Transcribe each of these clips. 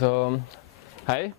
So, hi.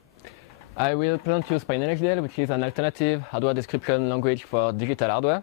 I will present you SpinalHDL, which is an alternative hardware description language for digital hardware.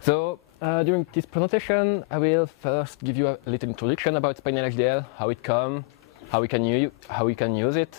So, uh, during this presentation, I will first give you a little introduction about SpinalHDL, how it comes, how we can how we can use it,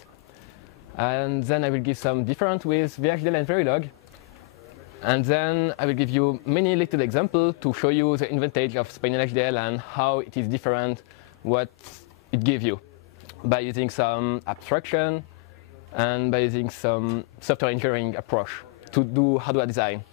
and then I will give some difference with VHDL and Verilog, and then I will give you many little examples to show you the advantage of SpinalHDL and how it is different, what it gives you by using some abstraction and by using some software engineering approach to do hardware design.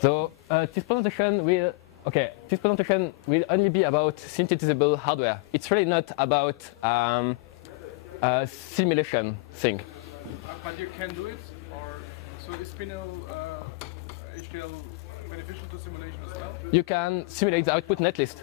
So uh, this presentation will okay, this presentation will only be about synthesizable hardware. It's really not about um, a simulation thing. But you can do it, or so is Spinal uh, HDL beneficial to simulation as well? You can simulate the output netlist.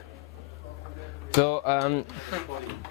So um,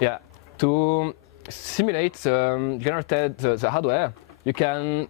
yeah, to simulate um, generated the, the, hardware, you can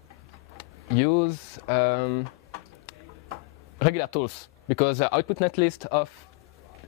use um, regular tools because the output netlist of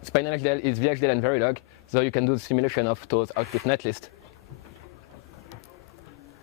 SpinalHDL is VHDL and Verilog, so you can do the simulation of those output netlist.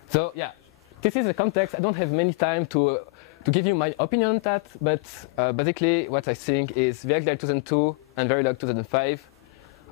So yeah, this is the context. I don't have many time to to give you my opinion on that, but uh, basically what I think is VHDL 2002 and Verilog 2005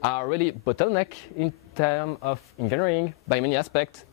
are really bottleneck in terms of engineering by many aspects.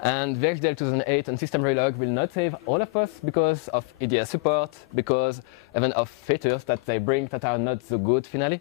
And VHDL 2008 and SystemVerilog will not save all of us because of EDS support, because even of features that they bring that are not so good finally.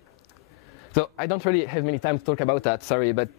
So I don't really have many time to talk about that, sorry, but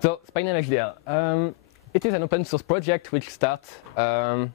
so SpinalHDL. Um, it is an open source project which starts um,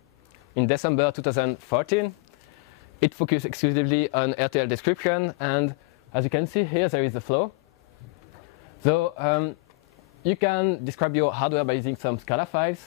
in December 2014. It focuses exclusively on RTL description and as you can see here, there is a flow. So um, you can describe your hardware by using some Scala files.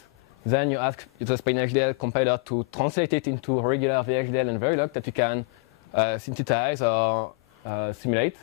Then you ask the SpinalHDL compiler to translate it into regular VHDL and Verilog that you can uh, synthesize or uh, simulate.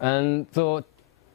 And so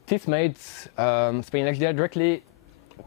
this made um, SpinalHDL directly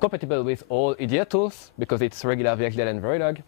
compatible with all EDA tools because it's regular VHDL and Verilog.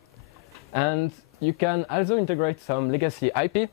And you can also integrate some legacy IP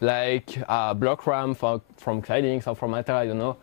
like uh, block RAM for, from Xilinx or from Altera, I don't know,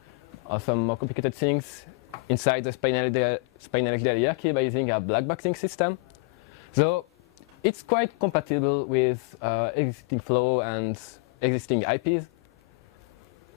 or some more complicated things inside the SpinalHDL, SpinalHDL hierarchy by using a black boxing system. So it's quite compatible with uh, existing flow and existing IPs.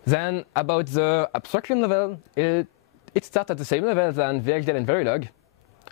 Then about the abstraction level, it, it starts at the same level than VHDL and Verilog,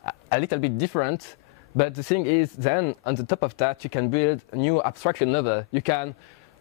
a, a little bit different, but the thing is then on the top of that you can build a new abstraction level. You can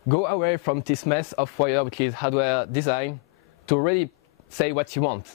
go away from this mess of wire, which is hardware design, to really say what you want.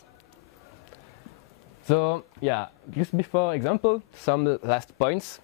So yeah, just before example, some last points.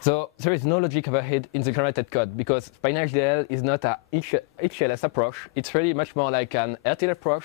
So there is no logic overhead in the generated code because SpinalHDL is not a HLS approach. It's really much more like an RTL approach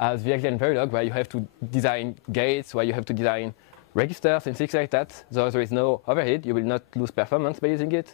as VHDL and Verilog, where you have to design gates, where you have to design registers and things like that. So there is no overhead. You will not lose performance by using it.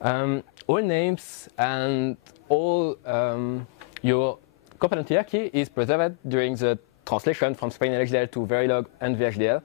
Um, all names and all um, your component hierarchy is preserved during the translation from SpinalHDL to Verilog and VHDL.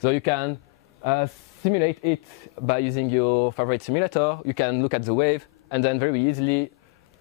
So you can uh, simulate it by using your favorite simulator. You can look at the wave and then very easily,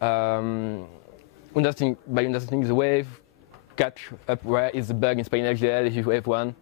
um, understanding, by understanding the wave, catch up where is the bug in SpinalHDL if you have one.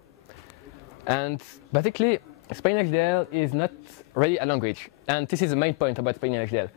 And basically, SpinalHDL is not really a language. And this is the main point about SpinalHDL.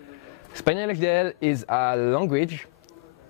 SpinalHDL is a language,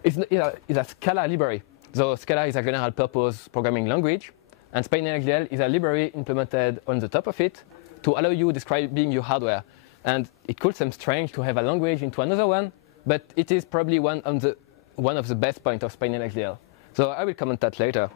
it's, a, it's a Scala library. So Scala is a general purpose programming language, and SpinalHDL is a library implemented on the top of it to allow you describing your hardware. And it could seem strange to have a language into another one, but it is probably one of the, one of the best points of SpinalHDL. So I will comment that later.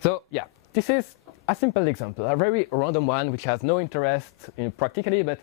So yeah, this is a simple example, a very random one which has no interest in practically, but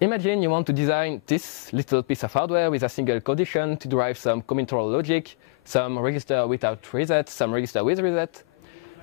imagine you want to design this little piece of hardware with a single condition to derive some combinatorial logic, some register without reset, some register with reset,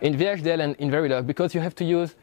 in VHDL and in Verilog, because you have to use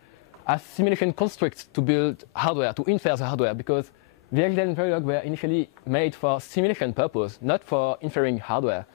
a simulation construct to build hardware, to infer the hardware, because VHDL and Verilog were initially made for simulation purpose, not for inferring hardware.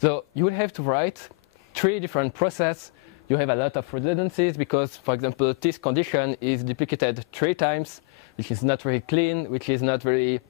So you will have to write three different processes you have a lot of redundancies because, for example, this condition is duplicated three times, which is not very clean, which is not very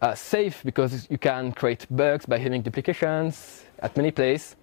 uh, safe because you can create bugs by having duplications. at many places.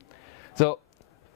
So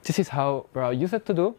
this is how we are used to do.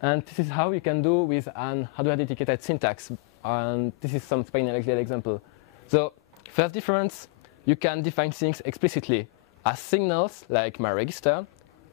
And this is how you can do with an hardware dedicated syntax. And this is some SpinalHDL example. So first difference, you can define things explicitly as signals, like my register,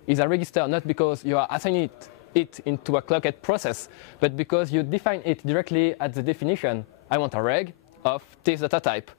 is a register not because you are assigning it, it into a clocked process, but because you define it directly at the definition. I want a reg of this data type.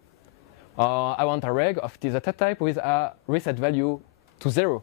Or I want a reg of this data type with a reset value to zero.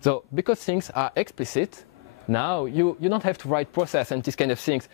So because things are explicit, now you, you don't have to write process and these kind of things.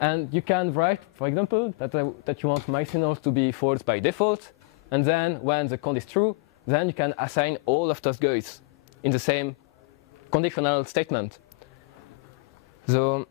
And you can write, for example, that, uh, that you want my signals to be false by default. And then when the count is true, then you can assign all of those guys in the same conditional statement. So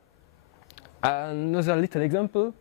another little example.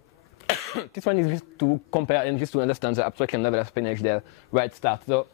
this one is just to compare and just to understand the abstraction level of SpinalHDL right start. So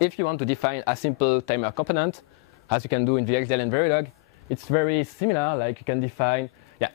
if you want to define a simple timer component, as you can do in VHDL and Verilog, it's very similar. Like you can define, yeah,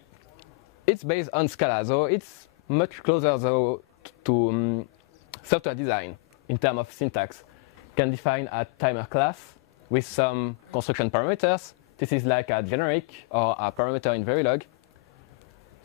it's based on Scala, so it's much closer though to um, software design in terms of syntax. You can define a timer class with some construction parameters. This is like a generic or a parameter in Verilog.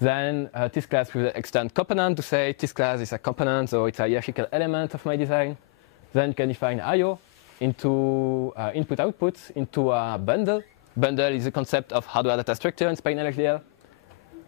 Then uh, this class with will extend component to say this class is a component, so it's a hierarchical element of my design. Then you can define IO into uh, input outputs into a bundle. Bundle is the concept of hardware data structure in SpinalHDL.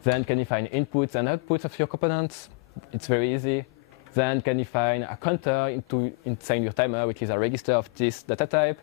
Then can define inputs and outputs of your components. It's very easy. Then can define a counter into inside your timer, which is a register of this data type.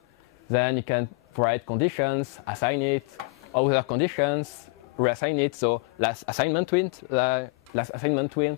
Then you can write conditions, assign it, other conditions, reassign it. So last assignment win, uh, last assignment win,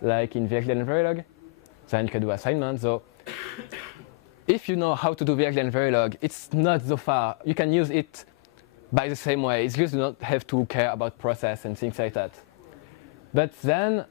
like in VHDL and Verilog. Then you can do assignment. So if you know how to do VHDL and Verilog, it's not so far. You can use it by the same way. It's just you don't have to care about process and things like that. But then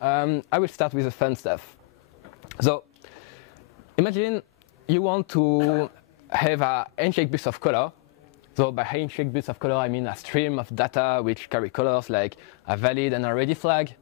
um, I will start with the fun stuff. So imagine you want to have a handshake bus of color. So by handshake bus of color, I mean a stream of data which carry colors like a valid and a ready flag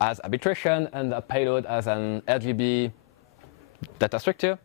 as arbitration and a payload as an RGB data structure.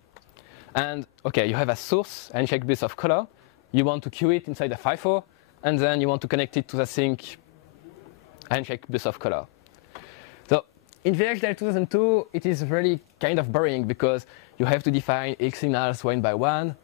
And okay, you have a source handshake bus of color. You want to queue it inside a FIFO, and then you want to connect it to the sink handshake bus of color. So in VHDL 2002, it is really kind of boring because you have to define X signals one by one.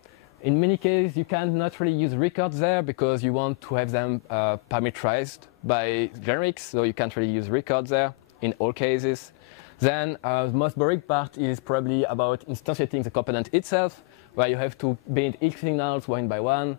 In many cases, you cannot really use records there because you want to have them uh, parameterized by generics, so you can't really use records there in all cases. Then uh, the most boring part is probably about instantiating the component itself, where you have to build each signals one by one,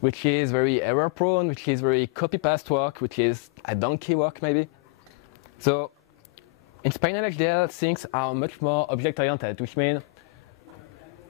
which is very error prone, which is very copy paste work, which is a donkey work maybe. So in SpinalHDL, things are much more object oriented, which means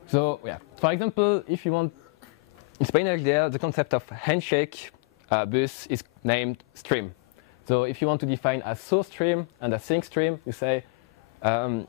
so yeah, for example, if you want in SpinalHDL, the concept of handshake uh, bus is named stream. So if you want to define a source stream and a sink stream, you say, um,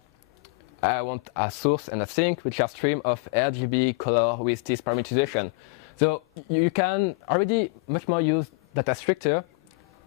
I want a source and a sink, which are stream of RGB color with this parameterization. So you can already much more use data structure,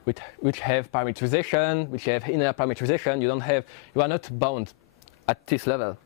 which, which have parameterization, which have inner parameterization. You don't have, you are not bound at this level.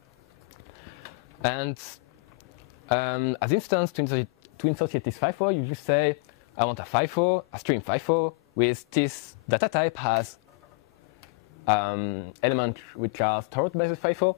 And um, as instance, to insert this FIFO, you just say, I want a FIFO, a stream FIFO, with this data type has um, elements which are stored by the FIFO.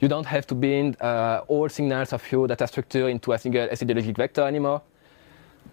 You don't have to bind uh, all signals of your data structure into a single logic vector anymore.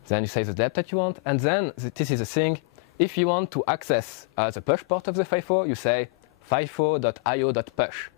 Then you say the depth that you want. And then this is the thing. If you want to access uh, the push port of the FIFO, you say FIFO.io.push.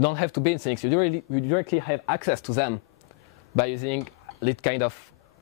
You don't have to bind things. You directly, you directly have access to them by using this kind of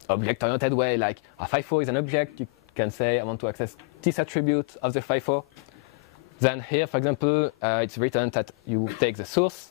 object-oriented way, like a FIFO is an object. You can say I want to access this attribute of the FIFO. Then here, for example, uh, it's written that you take the source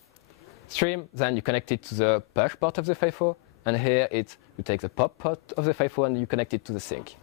stream, then you connect it to the push port of the FIFO, and here it's you take the pop port of the FIFO and you connect it to the sink.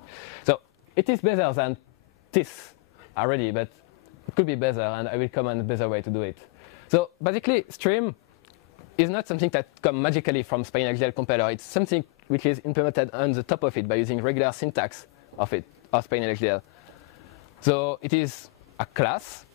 So it is better than this already, but it could be better, and I will comment a better way to do it. So basically, stream is not something that comes magically from SpinalHDL compiler. It's something which is implemented on the top of it by using regular syntax of it, of SpinalHDL. So it is a class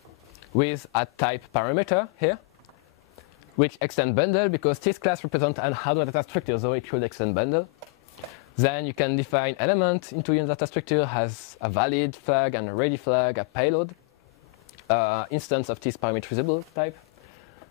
with a type parameter here, which extend bundle because this class represents an hardware data structure, so it should extend bundle. Then you can define element into your data structure as a valid flag and a ready flag, a payload uh, instance of this parameterizable type.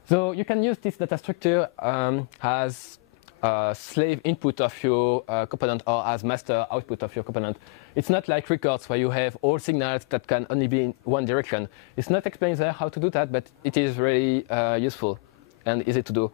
So you can use this data structure um, as a slave input of your uh, component or as master output of your component. It's not like records where you have all signals that can only be in one direction. It's not explained there how to do that, but it is really uh, useful and easy to do.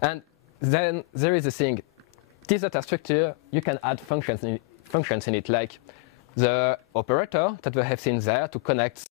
And then there is a thing. This data structure, you can add functions in, functions in it, like the operator that we have seen there to connect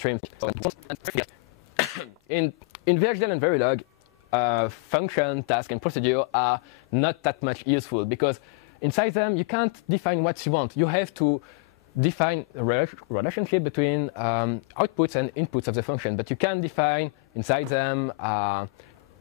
stream. in in VHDL and Verilog, uh, function, task, and procedure are not that much useful because inside them you can't define what you want. You have to define a relationship between um, outputs and inputs of the function, but you can define inside them uh,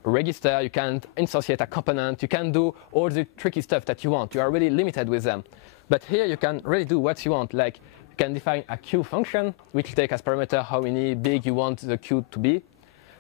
a register, you can instantiate a component, you can do all the tricky stuff that you want. You are really limited with them. But here you can really do what you want, like can define a queue function, which take as parameter how many big you want the queue to be.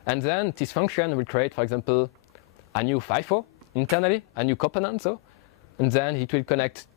And then this function will create, for example, a new FIFO internally, a new component, so, and then it will connect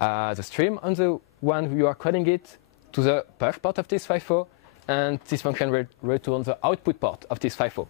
uh, the stream on the one you are coding it to the push port of this FIFO, and this function will return the output port of this FIFO.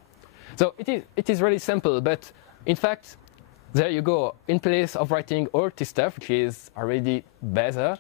So it is, it is really simple, but in fact, there you go. In place of writing all this stuff, which is already better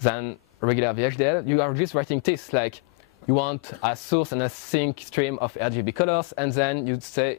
than regular VHDL, you are just writing this, like you want a source and a sink stream of RGB colors, and then you say,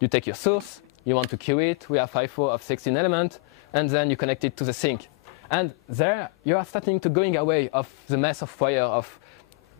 you take your source, you want to queue it, we have FIFO of 16 elements, and then you connect it to the sink. And there you are starting to going away of the mess of wire of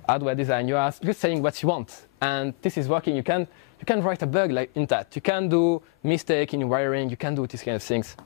hardware design. You are just saying what you want, and this is working. You can you can write a bug like in that. You can do mistake in wiring. You can do these kind of things.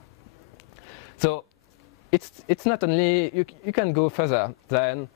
So it's it's not only you you can go further than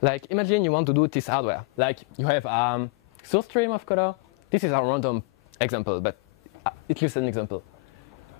like imagine you want to do this hardware. Like you have um, source stream of color. This is a random example, but uh, it's just an example.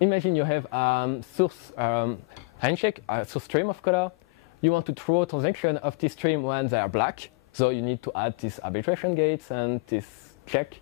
Imagine you have um, source um, handshake, a source stream of color. You want to throw transaction of this stream when they are black. So you need to add this arbitration gates and this check.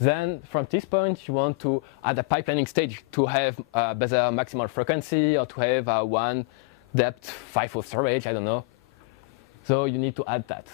Then from this point, you want to add a pipelining stage to have a better maximal frequency or to have a one depth FIFO storage, I don't know. So you need to add that.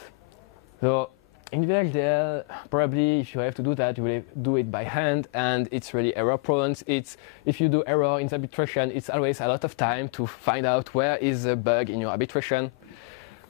So in VHDL, probably if you have to do that, you will do it by hand, and it's really error prone. It's if you do error in the arbitration, it's always a lot of time to find out where is the bug in your arbitration.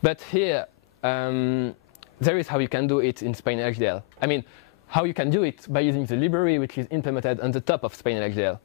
But here, um, there is how you can do it in SpinalHDL. I mean, how you can do it by using the library which is implemented on the top of SpinalHDL.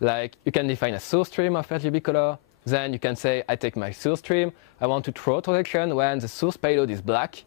Like you can define a source stream of RGB color, then you can say, I take my source stream, I want to throw a transaction when the source payload is black,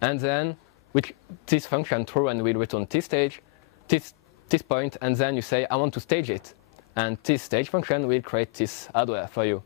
and then which this function throw and will return this stage, this, this point, and then you say, I want to stage it. And this stage function will create this hardware for you.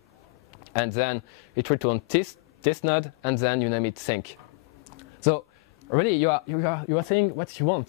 And then it returns this, this node, and then you name it sync. Really, you are, you are, you are saying what you want,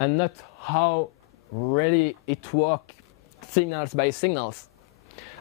and not how really it works signals by signals.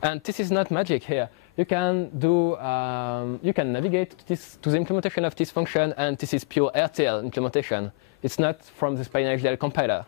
And this is not magic here. You can do, um, you can navigate to, this, to the implementation of this function, and this is pure RTL implementation. It's not from the SpinalHDL compiler.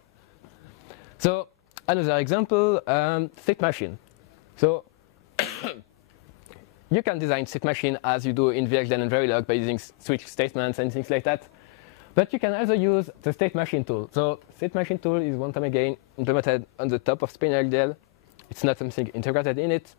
So another example, um, state machine. So you can design state machine as you do in VHDL and Verilog by using switch statements and things like that. But you can also use the state machine tool. So state machine tool is one time again implemented on the top of SpinalHDL. It's not something integrated in it.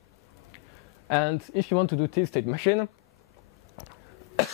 And if you want to do this state machine,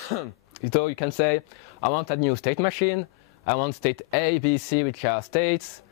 so you can say, I want a new state machine. I want state A, B, C, which are states.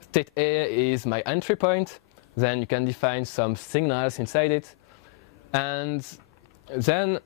State A is my entry point. Then you can define some signals inside it. And then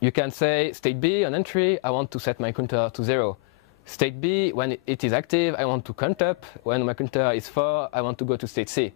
you can say state B on entry, I want to set my counter to zero. State B, when it is active, I want to count up. When my counter is four, I want to go to state C.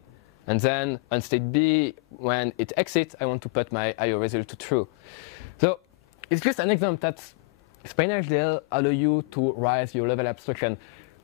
And then on state B, when it exits, I want to put my IO result to true. So it's just an example that SpinalHDL allow you to rise your level abstraction.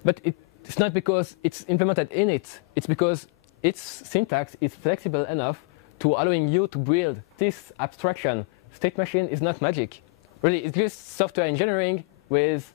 But it, it's not because it's implemented in it, it's because its syntax is flexible enough to allowing you to build this abstraction. State machine is not magic. Really, it's just software engineering with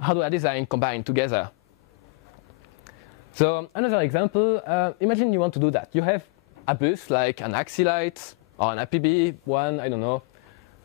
hardware design combined together. So another example, uh, imagine you want to do that. You have a bus like an Axi or an APB one, I don't know.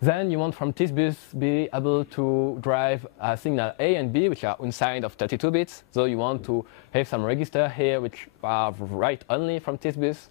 Then you want from this bus be able to drive a signal A and B, which are inside of 32 bits. So you want to have some register here which are write only from this bus.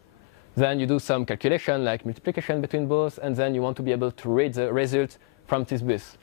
Then you do some calculation like multiplication between both, and then you want to be able to read the result from this bus.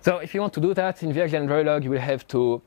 So if you want to do that in and Verilog, you will have to,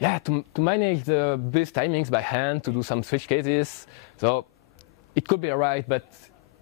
yeah, to, to manage the bus timings by hand, to do some switch cases. So it could be alright, but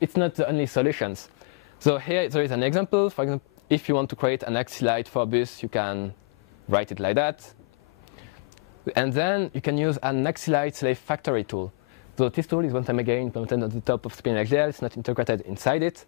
it's not the only solutions. So here there is an example. For example, if you want to create an AXI for a bus, you can write it like that. And then you can use an AXI slave factory tool. So this tool is time again implemented on the top of SpinalHDL. It's not integrated inside it.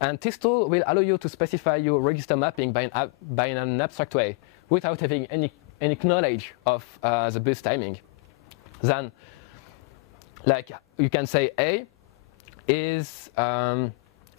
And this tool will allow you to specify your register mapping by an, by an abstract way without having any, any knowledge of uh, the bus timing. Then, like you can say A is um,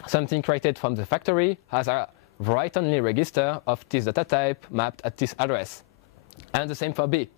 something created from the factory has a write-only register of this data type mapped at this address. And the same for B.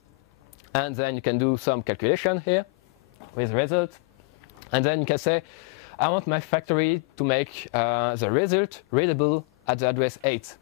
And then you can do some calculation here with result. And then you can say, I want my factory to make uh, the result readable at the address 8.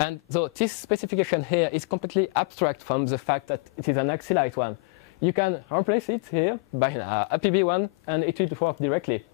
And so this specification here is completely abstract from the fact that it is an Axi one. You can replace it here by an uh, APB one, and it will work directly.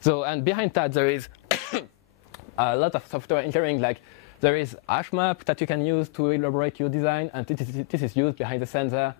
So, and behind that there is a lot of software engineering, like there is HashMap that you can use to elaborate your design, and this is, this is used behind the sensor.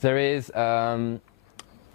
There is um,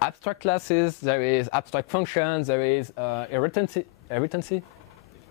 abstract classes, there is abstract functions, there is uh, inheritancy, inheritancy,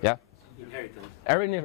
yeah? Inheritance.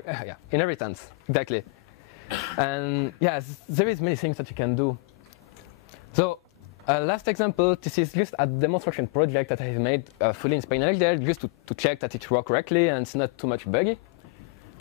uh, yeah, inheritance, exactly. and yes, there is many things that you can do. So, uh, last example, this is just a demonstration project that I have made uh, fully in SpinalHDL just to, to check that it works correctly and it's not too much buggy.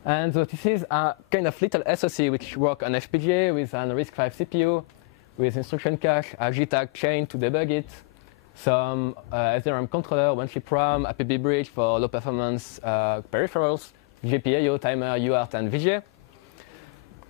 And so this is a kind of little SoC which works on FPGA with an RISC-V CPU, with instruction cache, a JTAG chain to debug it, some uh, SDRAM controller, one chip RAM, APB bridge for low performance uh, peripherals, GPIO, timer, UART, and VGA.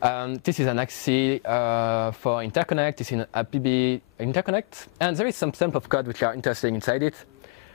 Um, this is an Axi uh, for interconnect. This is an APB interconnect. And there is some sample of code which are interesting inside it.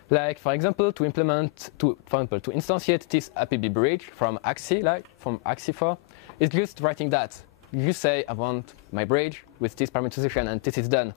Like, for example, to implement, to, for example, to instantiate this APB bridge from Axi, like from Axi4, it's just writing that. You say, I want my bridge with this parameterization, and this is done.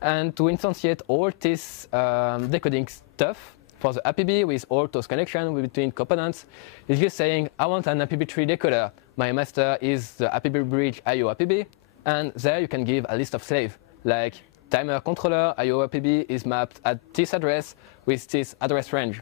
And to instantiate all this um, decoding stuff for the APB with all those connections between components, it's just saying, I want an APB3 decoder. My master is the APB bridge IO APB, and there you can give a list of slaves, like timer controller IO APB is mapped at this address with this address range.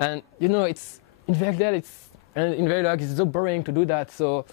And you know, it's in VHDL, it's and in Verilog, it's so boring to do that. So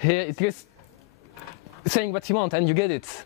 here it's just saying what you want and you get it.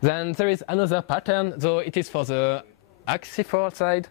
Then there is another pattern, though it is for the Axi4 side.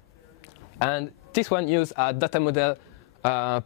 And this one uses a data model uh,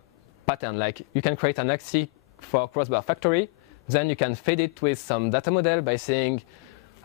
pattern. Like you can create an axis for crossbar factory. Then you can feed it with some data model by saying,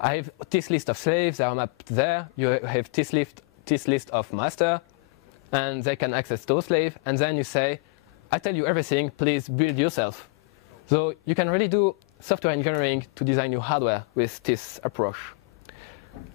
I have this list of slaves, they are mapped there. You have this list, this list of master, and they can access those slaves. And then you say, I tell you everything, please build yourself. So you can really do software engineering to design new hardware with this approach.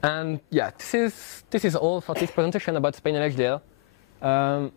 And yeah, this is, this is all for this presentation about SpinalHDL. Um,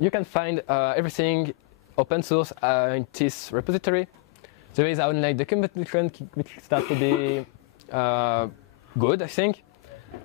you can find uh, everything open source uh, in this repository. There is online documentation which starts to be uh, good, I think.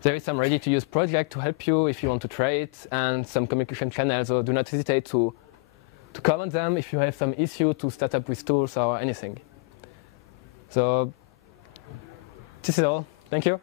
There is some ready-to-use project to help you if you want to try it, and some communication channels. So do not hesitate to to comment them if you have some issue to start up with tools or anything. So this is all. Thank you.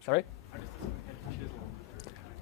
Sorry?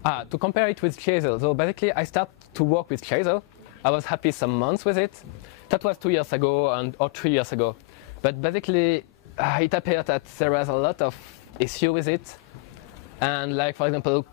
Ah, to compare it with Chisel. So basically, I started to work with Chisel. I was happy some months with it. That was two years ago and or three years ago. But basically, uh, it appeared that there was a lot of issue with it. and like for example,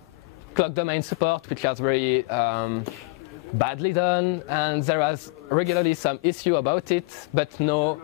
clock domain support, which was very um, badly done, and there was regularly some issue about it, but no,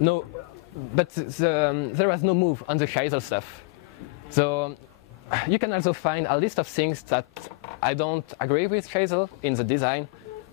no, but the, um, there was no move on the Chisel stuff. So you can also find a list of things that I don't agree with Chisel in the design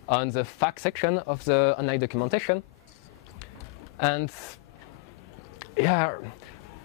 on the fact section of the online documentation. And yeah,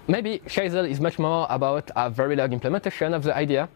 maybe Chisel is much more about a very Verilog implementation of the idea.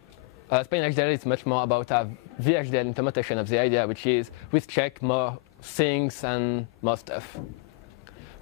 Uh, SpinalHDL is much more about a VHDL implementation of the idea, which is with check more things and more stuff.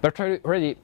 But really,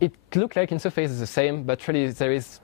it looks like interface is the same, but really there is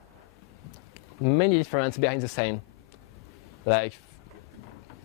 many difference behind the same. Like,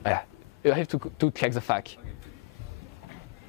yeah, you have to, to check the fact. Okay.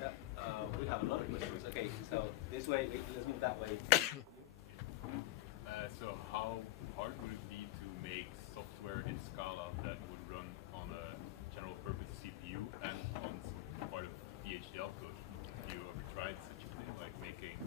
Yeah, uh, we have a lot of questions. Okay, so this way, let's move that way. Uh, so how hard would it be to make software in Scala that would run on a general purpose CPU and on some part of VHDL code? Have you ever tried such a thing, like making,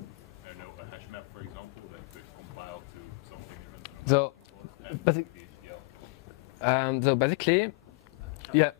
I don't know, a hash map, for example, that could compile to something that runs on So, and VHDL? Um, so basically, yeah,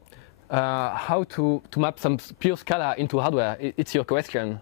uh, how to, to map some pure Scala into hardware? i- It's your question.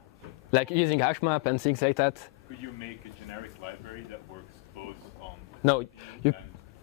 Like using hash map and things like that. Could you make a generic library that works both on No, you- and?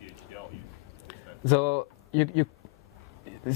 Instead? So you, you,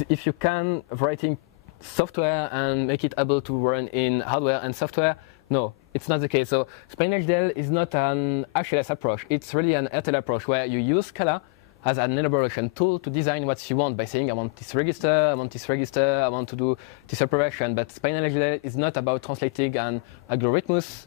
if you can writing software and make it able to run in hardware and software, no, it's not the case. So SpinalHDL is not an HLS approach. It's really an RTL approach where you use Scala as an elaboration tool to design what you want by saying, I want this register, I want this register, I want to do this operation. But SpinalHDL is not about translating an algorithmus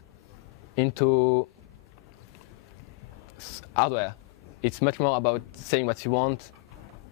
into hardware. It's much more about saying what you want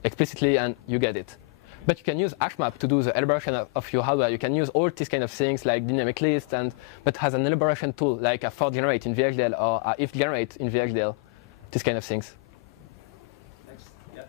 explicitly and you get it. But you can use HashMap to do the elaboration of, of your hardware. You can use all these kind of things like dynamic list and but has an elaboration tool like a for generate in VHDL or a if generate in VHDL. These kind of things. Next, yeah.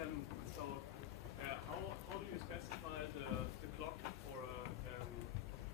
Um, so, uh, how, how do you specify the, the clock for a, um,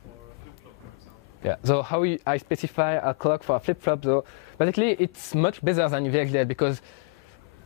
for a flip-flop, for example? Yeah. So how you, I specify a clock for a flip-flop? So basically, it's much better than VHDL because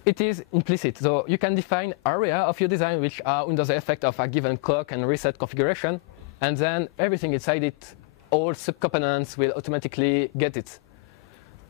it is implicit. So you can define area of your design which are under the effect of a given clock and reset configuration, and then everything inside it, all subcomponents will automatically get it.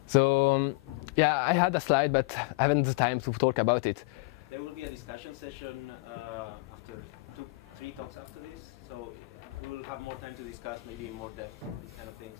So um, yeah, I had a slide, but I haven't the time to talk about it. There will be a discussion session uh, after two, three talks after this, so we will have more time to discuss maybe in more depth these kind of things.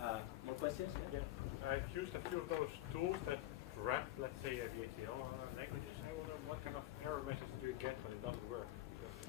Uh, more questions? Yeah, I've used a few of those tools that wrap, let's say, a VHDL uh, languages. I wonder what kind of error message do you get when it doesn't work?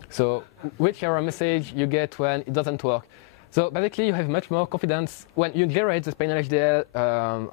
So which error message you get when it doesn't work? So basically, you have much more confidence when you generate the Spinal HDL um,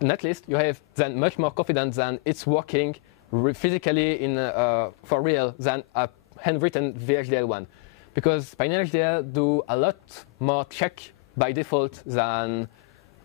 netlist. You have then much more confidence than it's working re- physically in uh, for real than a handwritten VHDL one, because Spinal HDL do a lot more check by default than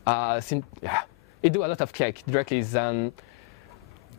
uh, yeah, it do a lot of check directly than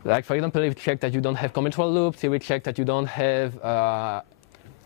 like for example, you check that you don't have control loops, it will check that you don't have uh,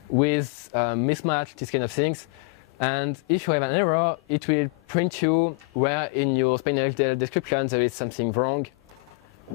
with uh, mismatch, these kind of things. And if you have an error, it will print you where in your Spinal description there is something wrong.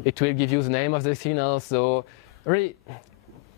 It will give you the name of the signal. So really,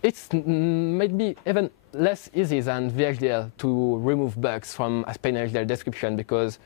it's maybe even less easy than VHDL to remove bugs from a SpinalHDL description because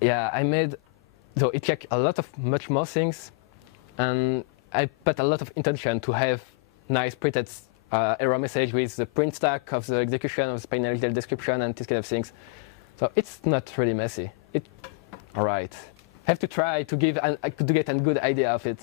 yeah, I made so it checked a lot of much more things, and I put a lot of intention to have nice printed uh, error message with the print stack of the execution of the Spinal HDL description and these kind of things. So it's not really messy. It, all right. Have to try to give an, to get a good idea of it.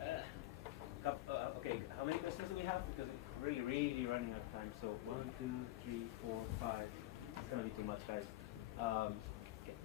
Uh, coup- uh, okay, how many questions do we have? Because we're really, really running out of time. So one, two, three, four, five. It's gonna be too much, guys. Um,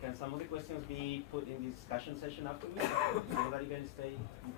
can some of the questions be put in the discussion session afterwards? Is anybody going to stay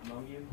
among you?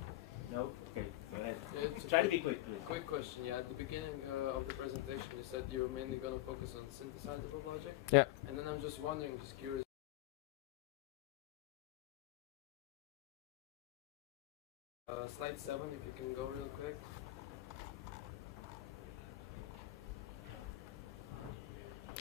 No? Okay, go ahead. Yeah, Try to quick- be quick, please. Quick question, yeah. At the beginning uh, of the presentation, you said you were mainly going to focus on synthesizable logic. Yeah. And then I'm just wondering, just curious. Uh, slide 7, if you can go real quick.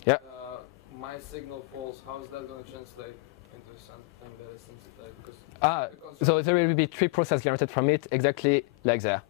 Yeah. Uh, my signal false, how is that going to translate into something that is sensitized? Because Ah, so there will be three processes generated from it exactly like there,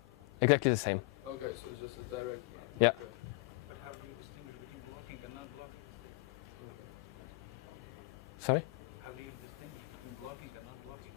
exactly the same. okay, so it's just a direct. Yeah. Okay. But how do you distinguish between blocking and not blocking? Sorry. How do you distinguish between blocking and not blocking?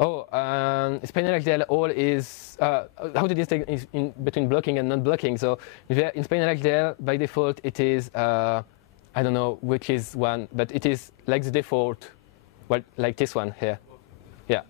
Oh, um, SpinalHDL all is uh, how to distinguish in between blocking and not blocking. So in SpinalHDL by default it is uh, I don't know which is one, but it is like the default, well like this one here. Yeah,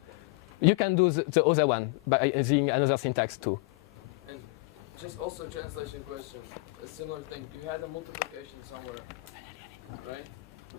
you can do the, the other one by using another syntax too. And just also translation question, a similar thing. You had a multiplication somewhere, right?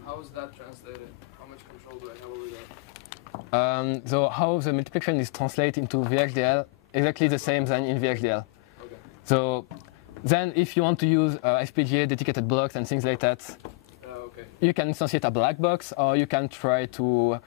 How is that translated? How much control do I have over that? Um, so how the multiplication is translated into VHDL exactly the same than in VHDL. Okay. So then if you want to use uh, FPGA dedicated blocks and things like that, Uh, okay. you can instantiate a black box or you can try to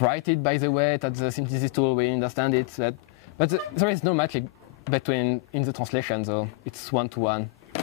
write it by the way that the synthesis tool will understand it. But, but the, there is no magic between in the translation, so it's one to one. Uh,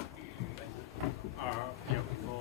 yeah, so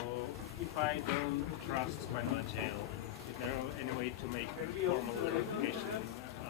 if I don't trust SpinalHDL, is there any way to make formal verification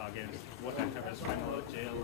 against what I have as SpinalHDL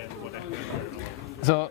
and what I have So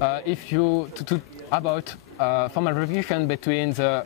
uh, if you to, to about uh, formal verification between the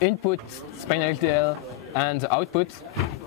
input spinal HDL and the output,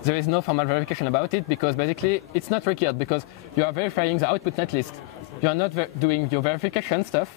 there is no formal verification about it because basically it's not required because you are verifying the output netlist. You are not doing your verification stuff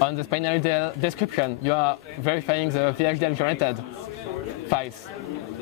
on the spinal description. You are verifying the VHDL generated files.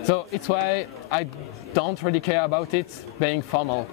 So it's why I don't really care about it being formal.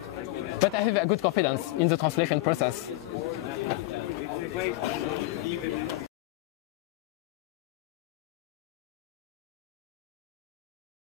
But I have a good confidence in the translation process.